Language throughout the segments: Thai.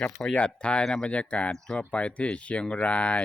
ครับขออนุญาตถ่ายนะบรรยากาศทั่วไปที่เชียงราย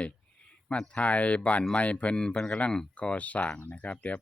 มาถ่ายบ้านใหม่เพิ่นเพิ่นกำลังก่อสร้างนะครับ เดี๋ยว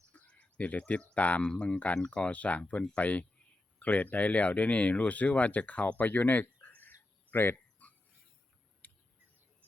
สิดติดตามเมืองการก่อสร้างเพิ่นไปเกรดใดแล้วดี๋ยนี้รู้สึกว่าจะเข้าไปอยู่ในเกรด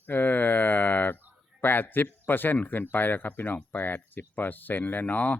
เอ่อแปดสิบเปอร์เซ็นขึ้นไปแล้วครับพี่น้องแปดสิบเปอร์เซ็นแล้วเนาะ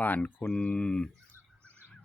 บ้านคุณ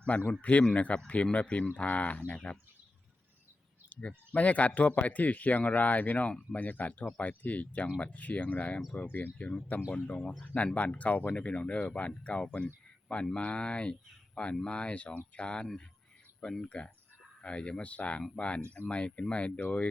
บ้านคุณพิมพ์นะครับ พิมพ์และพิมพานะครับ บรรยากาศทั่วไปที่เชียงรายพี่น้องบรรยากาศทั่วไปที่จังหวัดเชียงรายอำเภอเวียงเชียงตำบลดงนั่นบ้านเก่าเพิ่นพี่น้องเด้อบ้านเก่าเพิ่นบ้านไม้บ้านไม้สองชั้นเพิ่นก็เอ่อจะมาสร้างบ้านใหม่ขึ้นใหม่โดย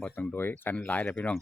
บ่ต้องโดยกันหลายเด้อพี่น้อง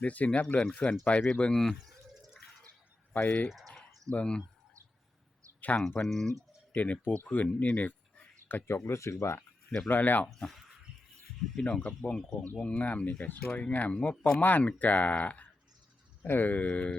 ดิสินับเลื่อนเคลื่อนไปไปเบิงไปเบิงช่างเพิ่นเดี๋ยวนี้ปูพื้นนี่เนี่กระจกรู้สึกว่าเรียบร้อยแล้ว พี่น้องกับวงโคงวงงามนี่ก็สวยงาม งบประมาณกะเออ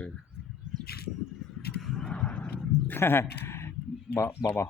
บ่บ่บ่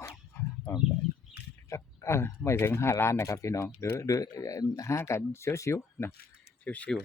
เออสักเออไม่ถึงห้าล้านนะครับพี่น้องหรือหรือห้ากันเสียวๆนะเสียว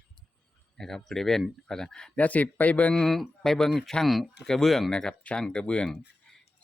ๆนะครับบริเวณก็จะเดี๋ยวสิไปเบิงไปเบิงช่างกระเบื้องนะครับ ช่างกระเบื้อง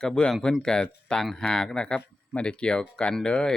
กระเบื้องเพิ่นก็ต่างหากนะครับ ไม่ได้เกี่ยวกันเลย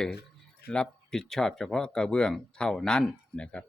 รับผิดชอบเฉพาะกระเบื้องเท่านั้นนะครับ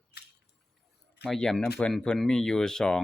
มาเยี่ยมน้ำเพิ่นเพิ่นมีอยู่สอง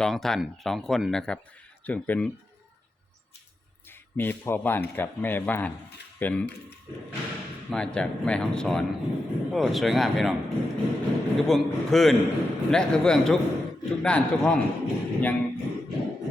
สองท่านสองคนนะครับ ซึ่งเป็นมีพ่อบ้านกับแม่บ้านเป็นมาจากแม่ห้องสอนโอ้สวยงามพี่น้องกระเบื้องพื้น และกระเบื้องทุกทุกด้านทุกห้องยัง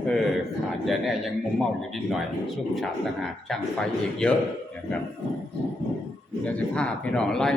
เออขาดอย่าแน่ยังมุมเมาอยู่นิดหน่อย ซุ่มฉาบต่างหากช่างไฟอีกเยอะนะครับ จะพาพี่น้องไล่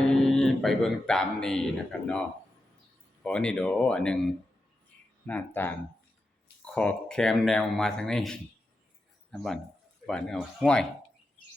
ไปเบิ่งตามนี่นะครับเนาะขอนี่โดอันหนึ่งหน้าต่าง ขอบแคมแนวมาทางนี้นบ้านบ้านเอาห้วย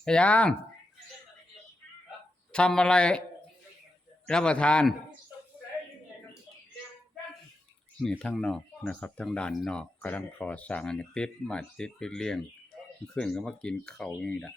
พยางทำอะไรรับประทาน นี่ทั้งนอกนะครับทั้งด้านนอกกำลังก่อสร้างอันนี้ติดมาติดไปเลี้ยงขึ้นก็มากินเขาอย่างนี้แหละ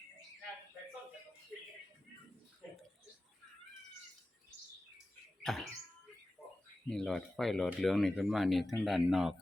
นี่หลอดไฟหลอดเหลืองนี่ขึ้นมานี่ทั้งด้านนอก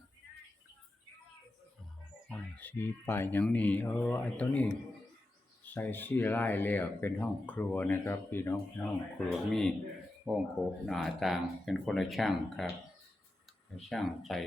ป้ายสีป้ายหยังนี่เออไอ้ตัวนี้ใส่สีไล่แล้วเป็นห้องครัวนะครับ พี่น้องห้องครัวมีห้องโขบหน้าต่างเป็นคนละช่างครับช่างใส่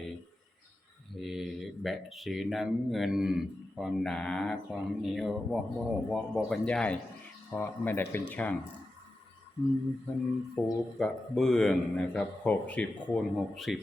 แบะสีน้ำเงิน ความหนาความเหนียวบ่บ่บ่บ่บรรยาย เพราะไม่ได้เป็นช่าง พิ่นปูกระเบื้องนะครับหกสิบคูณหกสิบ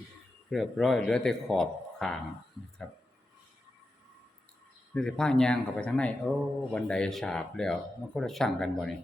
เรียบร้อยเหลือแต่ขอบข้างนะครับคือสิพายางเข้าไปทางในโอ้บันไดฉาบแล้ว มันก็จะช่างกันบ่นี่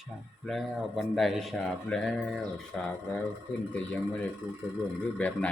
ฉาบแล้วบันไดฉาบแล้วฉาบแล้วขึ้นแต่ยังไม่ได้ปูกระเบื้องหรือแบบไหน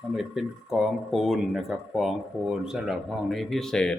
มันเลยเป็นกองปูนนะครับกองปูนสำหรับห้องนี้พิเศษ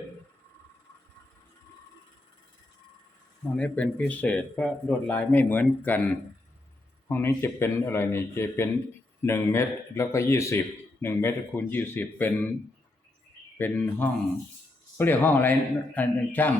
ห้องนี้เป็นพิเศษเพราะลวดลายไม่เหมือนกัน ห้องนี้จะเป็นอะไรนี่จะเป็นหนึ่งเมตรแล้วก็ยี่สิบหนึ่งเมตรคูณยี่สิบเป็นเป็นห้องเขาเรียกห้องอะไรอันอันช่าง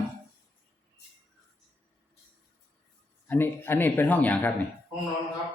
อันนี้ อันนี้เป็นห้องอย่างครับนี่ห้องนอนครับ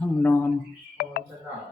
ห้องนอนห้องนอนชั้นล่าง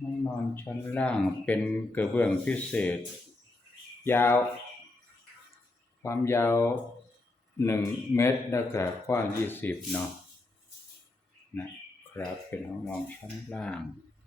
ห้องนอนชั้นล่างเป็นกระเบื้องพิเศษ ยาว ความยาว หนึ่งเมตรแล้วก็กว้างยี่สิบเนาะนะครับเป็นห้องนอนชั้นล่าง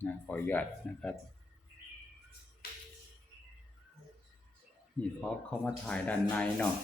นะขออนุญาตนะครับนี่เขาเขามาถ่ายด้านในเนาะ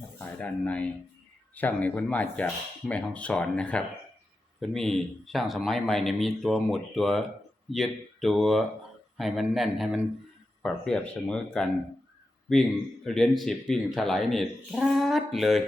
มาถ่ายด้านใน ช่างนี่เพิ่นมาจากแม่ห้องสอนนะครับเพิ่นมีช่างสมัยใหม่เนี่ยมีตัวหมุดตัวยึดตัวให้มันแน่นให้มันปรับเรียบเสมอกัน วิ่งเหรียญสิบวิ่งถลายนี่รัดเลย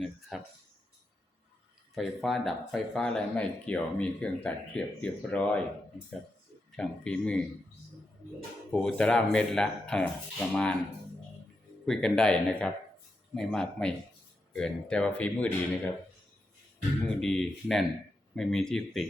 นี่ครับ ไฟฟ้าดับไฟฟ้าอะไรไม่เกี่ยวมีเครื่องตัดเรียบเรียบร้อยนะครับช่างฝีมือ ปูตราเมตรละเออประมาณคุยกันได้นะครับ ไม่มากไม่เกิน แต่ว่าฝีมือดีนะครับฝีมือดีแน่นไม่มีที่ติ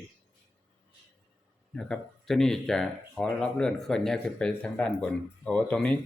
นะครับตัวนี้จะขอรับเลื่อนเคลื่อนย้ายขึ้นไปทางด้านบน โอ้ตรงนี้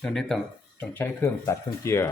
ตรงนี้ต้องต้องใช้เครื่องตัดเครื่องเจียร์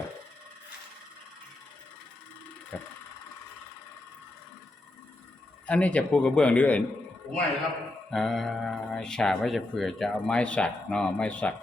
อันนี้จะปูกระเบื้องหรือเอ็นผมไม่ครับอ่าฉาบไว้จะเผื่อจะเอาไม้สักเนาะไม้สัก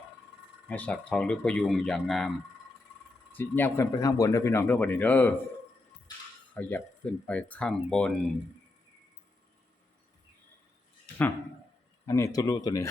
ไม้สักทองหรือประยุงอย่างงามสิยับขึ้นไปข้างบนเด้อพี่น้องเด้อบัดนี้เด้อขยับขึ้นไปข้างบนฮะอันนี้ตุลุตัวนี้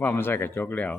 ว่ามันใส่กระจกแล้ว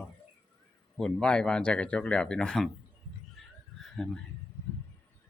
หุ่นไหว้ว่ามันใส่กระจกแล้วพี่น้อง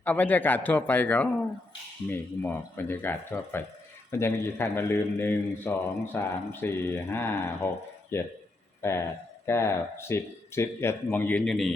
เอาบรรยากาศทั่วไปก็เมฆหมอกบรรยากาศทั่วไป มันจะมีกี่ขั้นมาลืมหนึ่งสองสามสี่ห้าหกเจ็ดแปดเก้าสิบสิบเอ็ดมองยืนอยู่นี่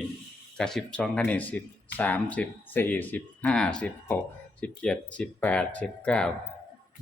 กับสิบสองคะแนนสิบสามสิบสี่สิบห้าสิบหกสิบเจ็ดสิบแปดสิบเก้า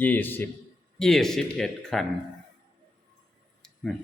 ยี่สิบยี่สิบเอ็ดคัน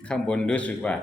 ข้างบนรู้สึกว่า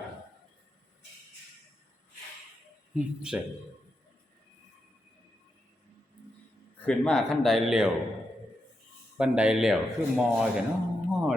เสร็จขึ้นมาขั้นใดเร็ว บันไดเร็วคือมอแต่เนาะ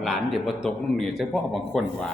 หลานเดี๋ยวบ่ตกลงนี่แต่พ่อบางคนว่า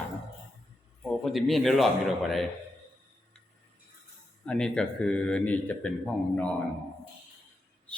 โอ้เพิ่นสิมีในรอบอยู่ดอกบ่ได้อันนี้ก็คือนี่จะเป็นห้องนอน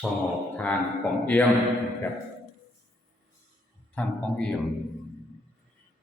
สองทางของเอียมครับทางของเอียม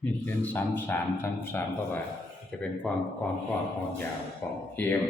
มีเขียนสามสามสามสามเพราะว่าจะเป็นความความกว้างความยาวของเอียม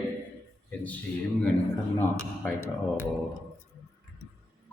เป็นสีน้ำเงินข้างนอกไปก็โอ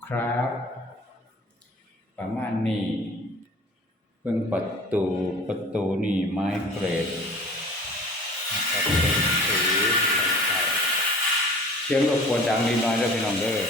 ครับ ประมาณนี้เบิ่งประตูประตูนี่ไม้เกรดนะครับเป็นสีไทยๆเสียงรบกวนดังนิดน้อยเด้อพี่น้องเด้อ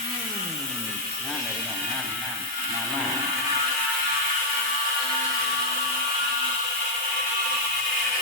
อืมนั่นเลยพี่น้องนั่นนั่นมามาก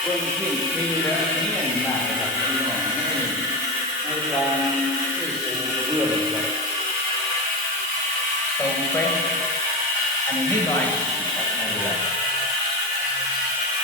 เบิ่งขึ้นปีแล้วเนียนมากครับพี่น้องในการที่จะเรื่อง เป๊ะอันนี้นิดหน่อยนะครับไม่เป็นไร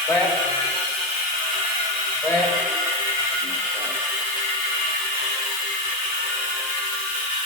เป๊ะเป๊ะ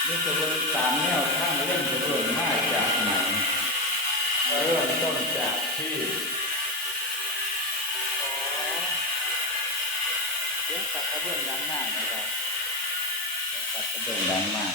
นี่จะเป็นสามแนวทางเล่นจะเริ่มมาจากไหนเริ่มต้นจากที่เสียงตัดกระเบื้องด้านหน้านะครับเสียงตัดกระเบื้องด้านหน้า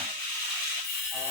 อ๋อ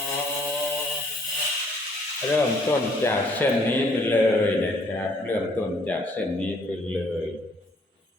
เริ่มต้นจากเส้นนี้ไปเลยนะครับ เริ่มต้นจากเส้นนี้ไปเลย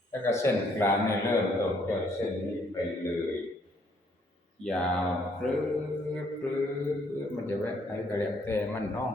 แล้วก็เส้นกลางเนี่ยเริ่มต้นจากเส้นนี้ไปเลย ยาวปรื้อปรื้อปรื้อมันจะแวะไปก็แล้วแต่มันน้อง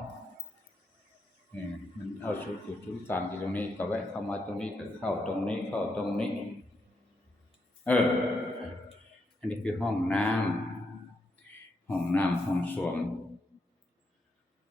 อมมันเอาสู่จุดศูนย์กลางที่ตรงนี้ก็แวะเข้ามาตรงนี้ก็เข้าตรงนี้เข้าตรงนี้ เออ อันนี้คือห้องน้ำห้องน้ำห้องส้วม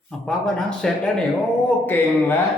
ฝาผนังเสร็จแล้วเนี่ยโอ้เก่งแล้ว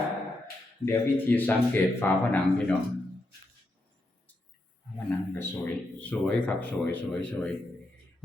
เดี๋ยววิธีสังเกตฝาผนังพี่น้องผนังก็สวย สวยครับสวยสวยสวย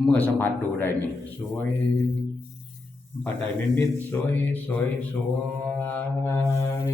เมื่อสัมผัสดูได้นี่สวยสัมผัสได้นิดๆสวยสวยสวย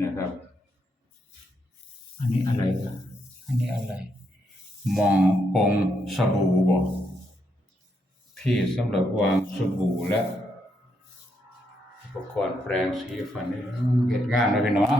นะครับ อันนี้อะไรกันอันนี้อะไร มองปงสบู่บ่ที่สำหรับวางสบู่และ อุปกรณ์แปรงสีฟันนี่เก็ดงานเลยพี่น้อง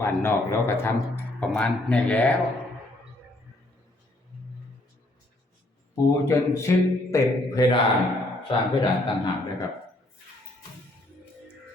บ้านนอกเราก็ทำประมาณนี้แล้วปูจนชิดเติดเพดาน สร้างเพดานต่างหากนะครับ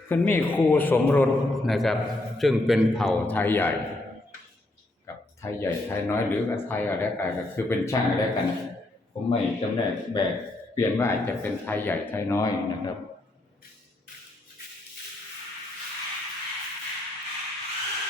เพิ่นมีครูสมรสนะครับ ซึ่งเป็นเผ่าไทยใหญ่ กับไทยใหญ่ไทยน้อยหรือกับไทยอะไรกันก็คือเป็นช่างอะไรกัน ผมไม่จำแนกแบกเป ลี่ยนว่าอาจจะเป็นไทยใหญ่ไทยน้อยนะครับ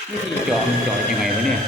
นี่คือเจาะเจาะยังไงวะเนี่ย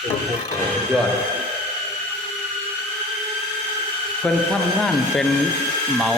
โอ้โหยอดเพิ่นทำงานเป็นเหมา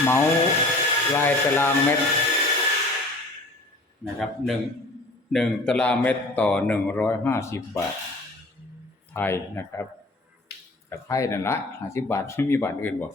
เหมาลายตารางเมตรนะครับหนึ่งหนึ่งตารางเมตรต่อหนึ่งร้อยห้าสิบบาทไทยนะครับ แต่ไทยนั่นละห้าสิบบาทไม่มีบาทอื่นบอก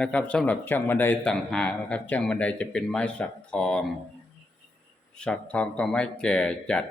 นะครับสำหรับช่างบันไดต่างหากนะครับช่างบันไดจะเป็นไม้สักทอง สักทองต้องไม้แก่จัด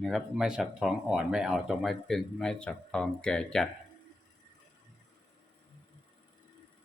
นะครับ ไม้สักทองอ่อนไม่เอาต้องไม้เป็นไม้สักทองแก่จัด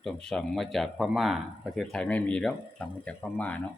ต้องสั่งมาจากพม่า ประเทศไทยไม่มีแล้ว สั่งมาจากพม่าเนาะ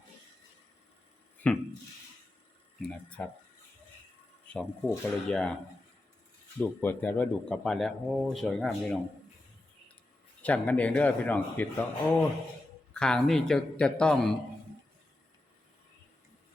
นะครับ สองคู่ภรรยา ดูกเปิดแต่ว่าดูกกลับบ้านแล้ว โอ้สวยงามพี่น้องช่างกันเองเด้อพี่น้องปิดแล้วโอ้ข้างนี้จะจะต้อง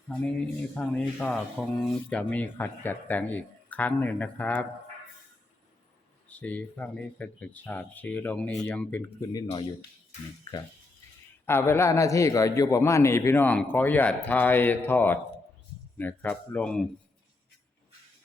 ข้างนี้ข้างนี้ก็คงจะมีขัดจัดแต่งอีกครั้งหนึ่งนะครับ สีข้างนี้ก็จะฉาบสีลงนี่ยังเป็นขึ้นนิดหน่อยอยู่นะครับอ่าเวลาหน้าที่ก็อยู่ประมาณนี้พี่น้องขออนุญาตถ่ายทอดนะครับ ลง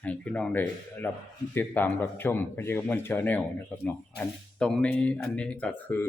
ให้พี่น้องได้รับติดตามรับชมพญากมลชาแนลนะครับเนาะอันตรงนี้อันนี้ก็คือ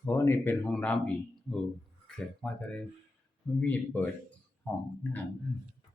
โอ้นี่เป็นห้องน้ำอีกเออแขกว่าจะได้ไม่มีเปิดห้องน้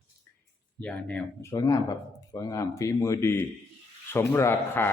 ำยาแนว สวยงามครับสวยงามฝีมือดี สมราคา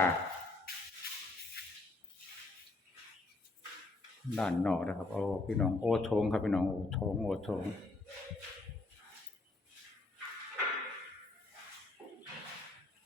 ด้านนอกนะครับ โอ้พี่น้องโอโถงครับพี่น้องโอโถงโอโถง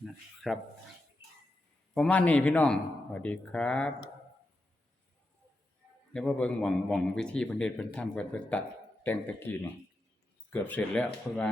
นะครับ ประมาณนี้พี่น้องสวัสดีครับเดี๋ยวมาเบิ่งหวังหวังวิธีเพิ่นเฮ็ดเพิ่นทำกันเพิ่นตัดแต่งตะกี้นี่เกือบเสร็จแล้วเพราะว่า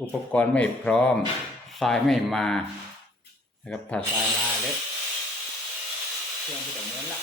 อุปกรณ์ไม่พร้อมทรายไม่มานะครับถ้าทรายมาเล็กเครื่องก็จะเหมือนละ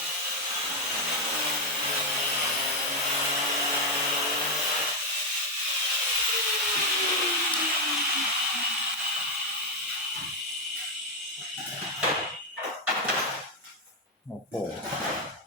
โอ้โห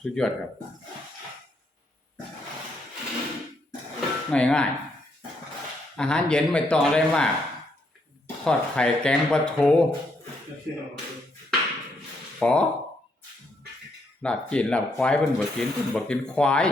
สุดยอดครับ ง่ายๆอาหารเย็นไม่ต้องอะไรมาก ทอดไข่แกงปลาทูขอลาบกินลาบควายเพิ่นบ่กินเพิ่นบ่กินควาย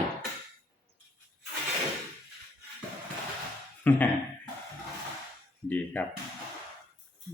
ดีครับ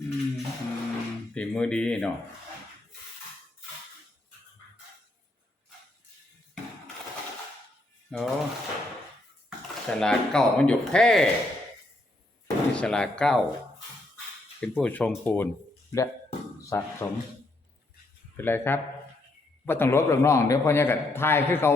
อืมฝีมือดีเนาะ โอ้สลาเก้ามันอยู่แพร่นี่สลาเก้า เป็นผู้ชงปูนและสะสม เป็นไรครับว่าต้องลบหรืองน้อง เดี๋ยวพ่อเนี่ยกับทายคือเขา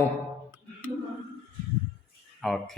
โอเค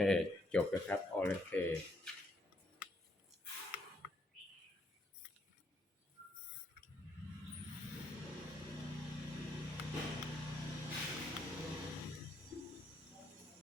จบแล้วครับ โอเค